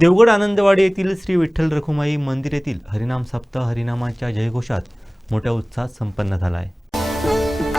देवगड आनंदवाडी येथील श्री विठ्ठल रखुमाई मंदिर येथील हरिनाम सप्ताह हरिनामाच्या जयघोषात मोठ्या उत्साहात संपन्न झाला आहे.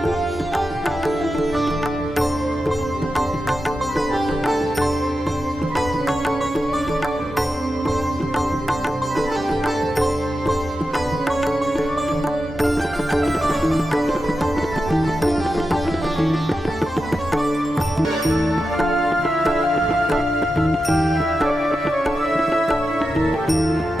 Música